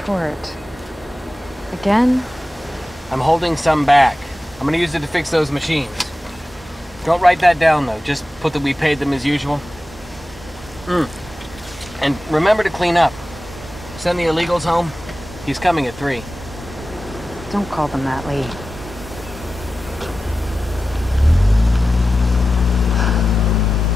retort. Again? I'm holding some back. I'm gonna use it to fix those machines. Don't write that down though, just put that we paid them as usual. Mm. And remember to clean up. Send the illegals home. He's coming at three. Don't call them that, Lee.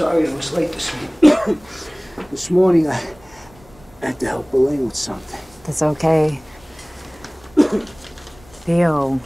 Sorry I was late this week. this morning I had to help Elaine with something. That's okay. Theo,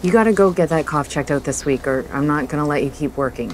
you gotta go get that cough checked out this week, or I'm not gonna let you keep working.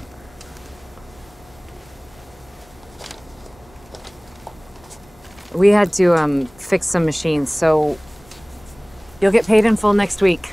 We had to um, fix some machines, so you'll get paid in full next week.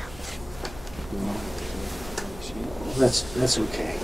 That's that's okay.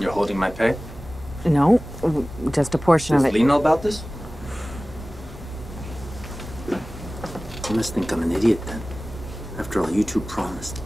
You're holding my pay? No, just a portion Does of it. Lee know about this? You must think I'm an idiot then. After all you two promised.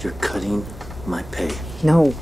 You're cutting my pay. No,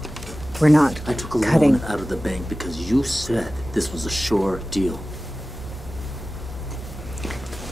we're not I took a cutting. loan out of the bank because you said this was a sure deal.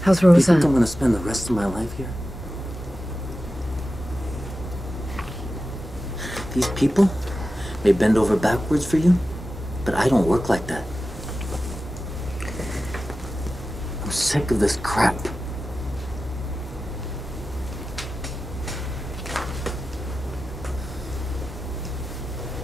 How's Rosa? You think I'm gonna spend the rest of my life here? These people may bend over backwards for you, but I don't work like that. I'm sick of this crap.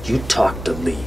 You talk to Lee.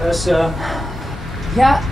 That's uh Yeah.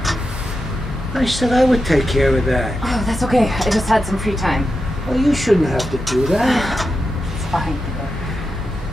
I said I would take care of that. Oh, that's okay. I just had some free time. Well you shouldn't have to do that. It's fine.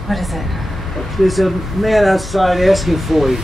What is it? There's a man outside asking for you.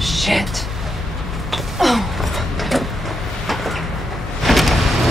Shit. Oh.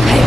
Hey.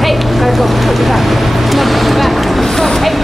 Hey, gotta go. Put your back. Come on, put your back. Go. Hey.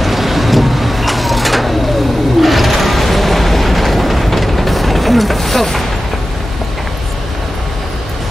Come on, go.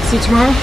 See you tomorrow?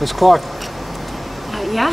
Miss Clark, Uh, yeah?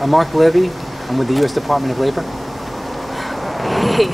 I'm Mark Levy. I'm with the U.S. Department of Labor. Hey.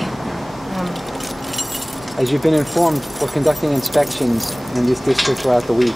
As you've been informed, we're conducting inspections in this district throughout the week.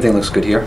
Everything looks good here.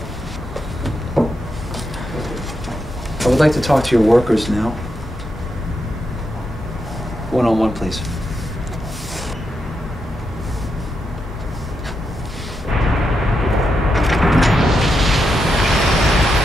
I would like to talk to your workers now. One-on-one, please.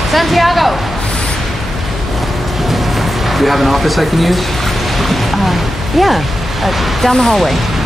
Santiago! Do you have an office I can use? Yeah, uh, down the hallway.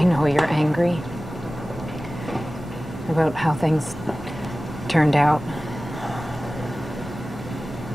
I know you're angry about how things turned out.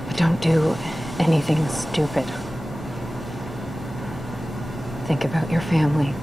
But don't do anything stupid. Think about your family.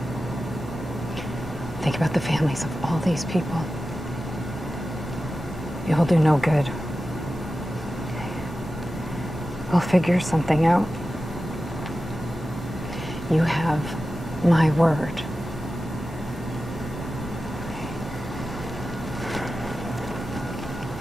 Think about the families of all these people. You'll do no good. We'll figure something out. You have my word.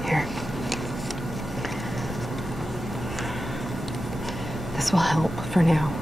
Here. This will help for now.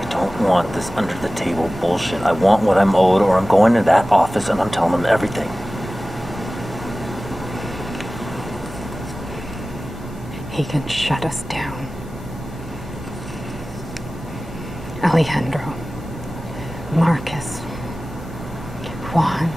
I don't want this under the table bullshit. I want what I'm owed, or I'm going to that office and I'm telling them everything. He can shut us down. Alejandro, Marcus, Juan,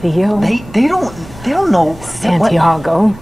Theo, They they don't they don't know what- Santiago,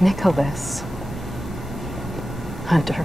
Nicholas, Hunter,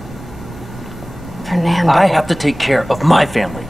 Fernando. I have to take care of my family.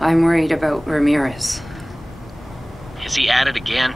I'm worried about Ramirez. Is he at it again?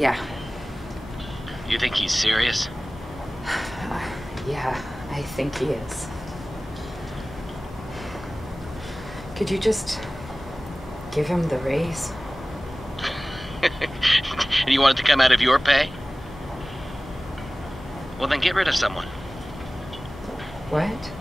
Yeah, You think he's serious? yeah, I think he is. Could you just give him the raise? and you want it to come out of your pay? Well, then get rid of someone. What?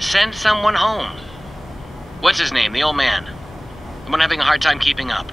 Send someone home. What's his name? The old man. The one having a hard time keeping up.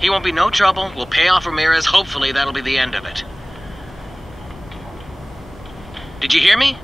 He won't be no trouble. We'll pay off Ramirez. Hopefully, that'll be the end of it. Did you hear me?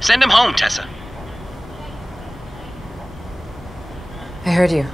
Send him home, Tessa. I heard you.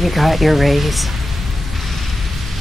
You got your raise.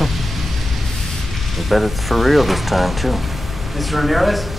I bet it's for real this time too. Mr. Ramirez?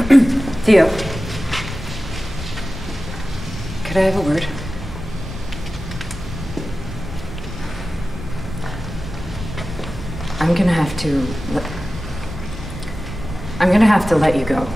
Theo. Could I have a word? I'm gonna have to. Let... I'm gonna have to let you go.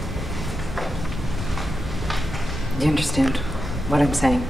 Do you understand what I'm saying?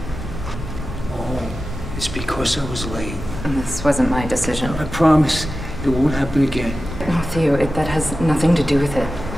Oh, it's because I was late. And this wasn't my decision. I promise it won't happen again. No, Theo, it, that has nothing to do with it.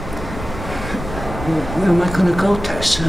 Where am I gonna go, Tessa?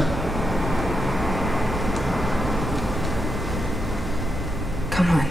Come on.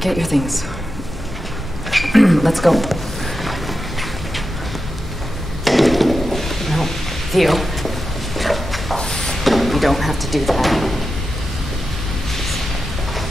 Get your things. Let's go. No, Theo. You don't have to do that.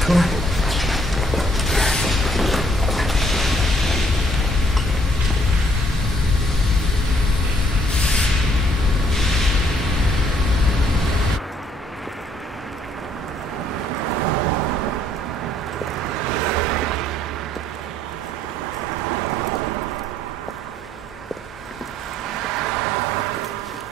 Come on.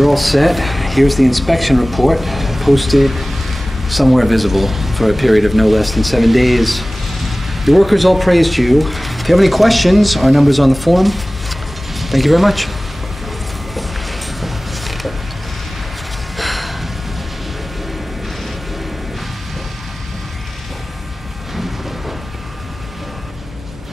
You're all set. Here's the inspection report, posted somewhere visible for a period of no less than seven days. Your workers all praised you. If you have any questions, our number's on the form. Thank you very much.